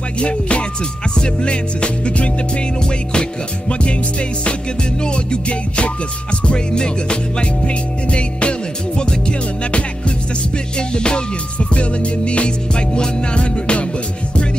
like hip cancers. I sip lances to drink the pain away quicker. My game stays slicker than all you gay trickers. I spray niggas like paint and ain't illin' for the killing. That pack clips that spit in the millions, fulfilling your needs like one 900 numbers.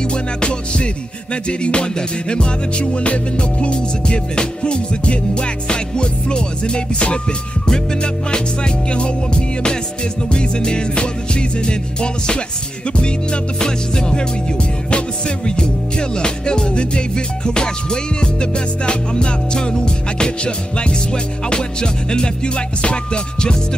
When I talk shitty, now did he wonder? Am I the true and living? No clues are given. Crews are getting waxed like wood floors and they be slipping. Ripping up mics like your hoe on PMS. There's no reasoning for the treason and all the stress. The bleeding of the flesh is imperial. For the cereal, killer, iller than David Koresh. Waited the best out, I'm nocturnal. I get ya like sweat, I wet ya and left you like a specter. Just a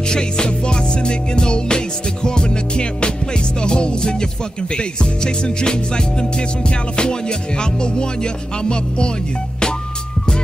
trace of arsenic and old lace. The coroner can't replace the holes in your fucking face. Chasing dreams like them kids from California. I'ma warn ya, I'm up on you.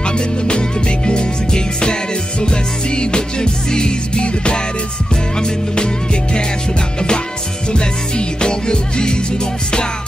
I'm in the mood to make moves and gain status. So let's see which MCs be the baddest. I'm in the mood to get cash without the rocks. So let's see all real G's who don't stop.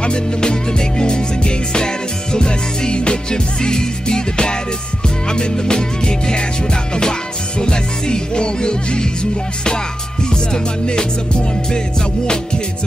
I'm in the mood to make moves and gain status. So let's see which MCs be the baddest. I'm in the mood to get cash without the rocks. So let's see all real G's who don't stop. Peace to my niggas upon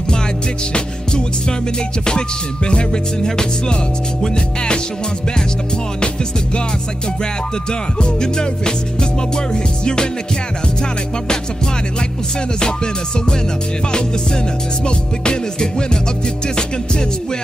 of my addiction to exterminate your fiction. Beherits inherit slugs when the Asheron's bashed upon the fist of gods like the wrath of dawn. You're nervous, cause my word hits. You're in the catatonic. My raps upon it like placentas up in us. So winner, follow the sinner. Smoke beginners, the winner of your discontents where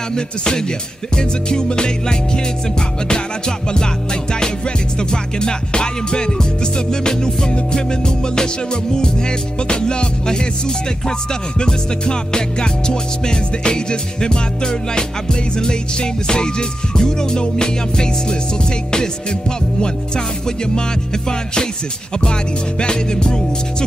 I meant to send you. The ends accumulate like kids and Papa Dot. I drop a lot like diuretics, the rock and not. I embedded the subliminal from the criminal militia. Removed heads for the love of Jesus de Christa. The list of comp that got torch spans the ages. In my third life, I blaze and laid shame the sages. You don't know me, I'm faceless. So take this and puff one time for your mind and find traces of bodies battered and bruised. So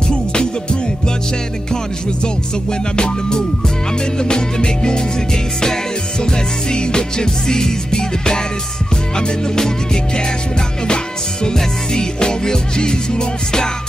cruise through the brew, bloodshed and carnage results. So when I'm in the mood, I'm in the mood to make moves and gain status. So let's see which MCs be the baddest. I'm in the mood to get cash without the rocks. So let's see all real G's who don't stop.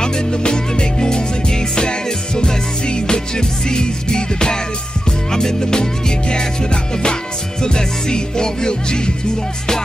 I'm in the mood to make moves and gain status. So let's see which MCs be the baddest. I'm in the mood to get cash without the rocks. So let's see all real G's who don't stop.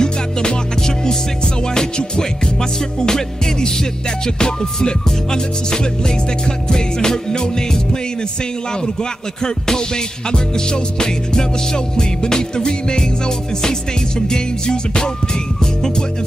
You got the mark I triple six, so I hit you quick. My script will rip any shit that your clip will flip. My lips are split blades that cut grades and hurt no names. Plain insane, liable to go out like Kurt Cobain. I learned the show's plain, never show clean. Beneath the remains, I often see stains from games using propane. From putting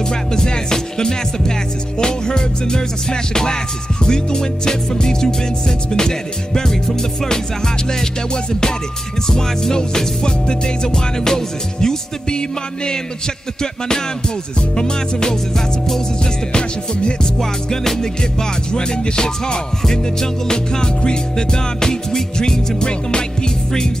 rappers' asses, the master passes. All herbs and nerves, I smash the glasses. Lethal intent from leaves you've been since been deaded. Buried from the flurries of hot lead that was embedded in swine's noses. Fuck the days of wine and roses. Used to be my man, but check the threat my nine poses. Reminds of roses, I suppose it's just the pressure from hit squads. Gunning to get bods, running your shit's hard. Oh. In the jungle of concrete, the Don peeps weak dreams and break them like pea frames.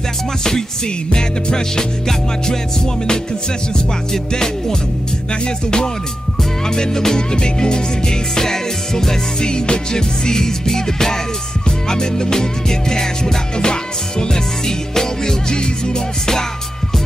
That's my street scene. Mad depression, got my dread swarming the concession spots. You're dead on them. Now here's the warning. I'm in the mood to make moves and gain status. So let's see which MCs be the baddest. I'm in the mood to get cash without the rocks. So let's see all real G's who don't stop.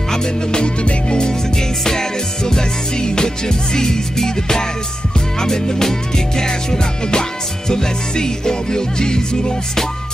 I'm in the mood to make moves and gain status. So let's see which MCs be the baddest. I'm in the mood to get cash without the rocks. So let's see all real G's who don't stop.